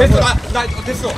됐어 나, 나 이거 됐어.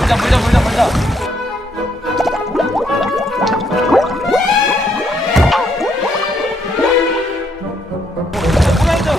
보자 보자 보자 보자.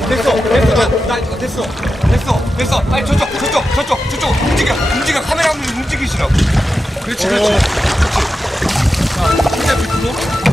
됐어 됐어. 나, 나 이거 됐어. 됐어 됐어. 빨리 저쪽 저쪽 저쪽 저쪽. 움직여 움직여. 카메라 움직이시라고. 그렇지 그렇지. 그렇지. 자 혼자 비트로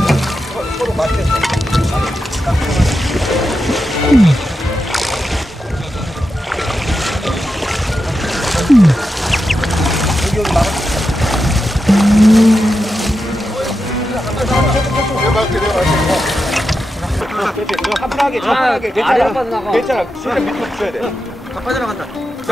하게 차분하게. 아래로 빠져나가. 괜찮아 수련 밑으로 붙여야 돼다 빠져나간다.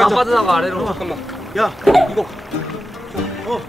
안 빠져나가 아래로. 잠깐만. 야, 이거. 어,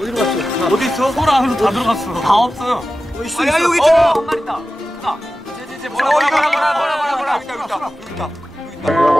어디로 갔어? 어디 있어? 소라 안으로 다 들어갔어. 다 없어요. 어, 있어, 야, 여기 있잖아. 한 마리 있다. 크다. 제제제 어, 뭐라 뭐라 뭐라 뭐라 뭐라 뭐라. 여기 있다, 여기 있다, 여기 있다,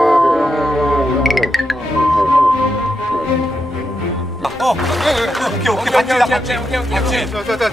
어, 오케이, 오케이, 오케이, 맞지, 맞지, 오케이, 오케이, 맞지. 자, 자, 자.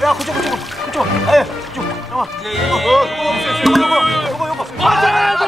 야, 그쪽, 그쪽, 그쪽. 에, 그쪽. 나와. 예, 예, 예. 어, 요거, 요거, 요거, 요거. 아, 잡았어,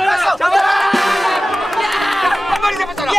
한 마리 잡았잖아.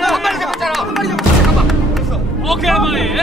한 마리 잡았잖아. 한 마리 잡았잖아. 잠깐만. 오케이 한 마리.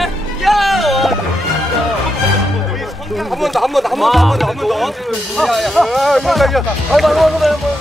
한번 더, 한 번 더, 한 번 더, 한 번 더, 한 번 더. 야, 야. 아, 이거 나 이거. 아이고, 아이고, 아이고, 아이고. 자, 자, 자, 쭉, 쭉, 쭉 붙어야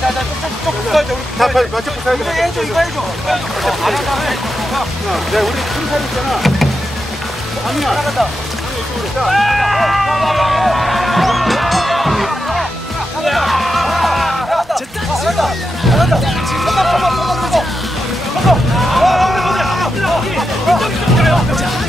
죠. 우리 자, 빨리 맞춰 보세요. 이거 해줘, 이거 해줘. 야, 우리 큰 사람 있잖아.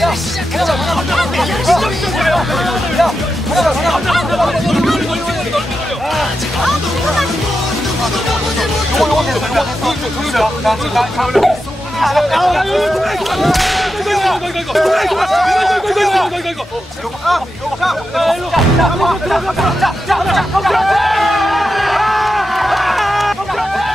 야,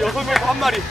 여섯 명에서 한 마리.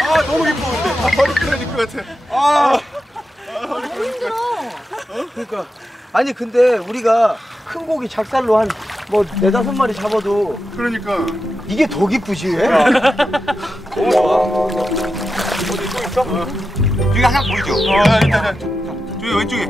아, 너무 기뻐, 근데. 아, 허리 끊어질 것 같아. 아, 아니 근데 우리가 큰 고기 작살로 한 뭐 네다섯 마리 잡아도 그러니까. 이게 더 기쁘지 왜? 어디 또 있어? 여기 하나 보이죠? 어, 일단. 저기 왼쪽에.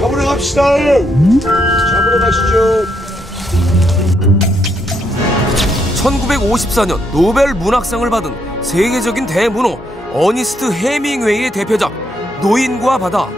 잡으러 갑시다. 잡으러 가시죠. 1954년 노벨 문학상을 받은 세계적인 대문호 어니스트 해밍웨이의 대표작 노인과 바다.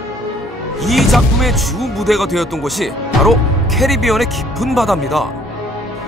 이 작품의 주 무대가 되었던 곳이 바로 캐리비안의 깊은 바다입니다.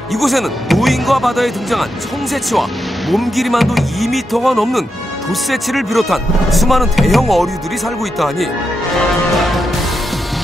이곳에는 노인과 바다에 등장한 청새치와 몸길이만도 2미터가 넘는 돛새치를 비롯한 수많은 대형 어류들이 살고 있다 하니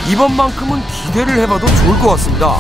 이번만큼은 기대를 해봐도 좋을 것 같습니다.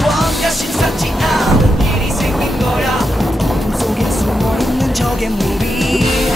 뭔가 심상치 않은 일이 생긴 거야 어둠 속에 숨어있는 적의 무리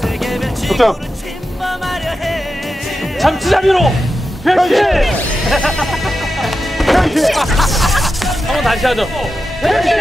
세계 잠치잡이로 변신. 한번 다시 하죠. 변신.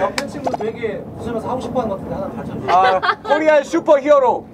옆에 친구 되게 웃으면서 하고 싶어 하는 것 같은데 하나 가르쳐줘 아, 코리안 슈퍼 히어로.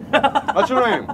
Your name?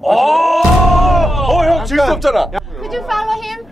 오! 어, 형, 질수 없잖아. Could you follow him?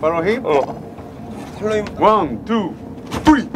Follow him. 어. 살로임. One, two, three.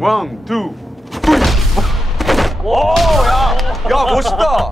One, two. 오, 야, 야, 멋있다.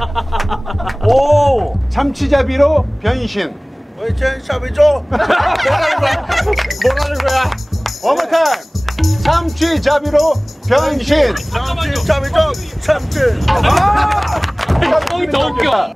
오. 참치잡이로 변신. 뭐라는 거야? One more time. 참치잡이로 변신. 잠깐만요. 뻥이 더 웃겨.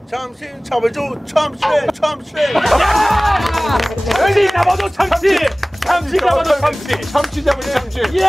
참치 잡아도 참치. 참치 잡아도 참치. 참치 잡을 참치. 예.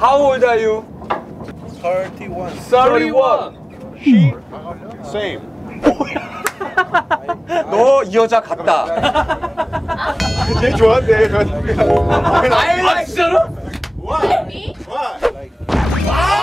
How old are you? 31. 31. She same. 너 이 여자 같다. 얘 좋아한대. I like 진짜로? Why? Why? Like. Why?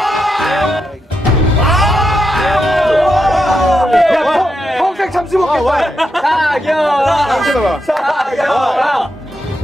야, 평생 참지 못겠다. 사겨라. 사겨라.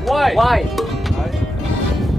Why? Why?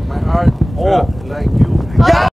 My heart. Oh. Like you.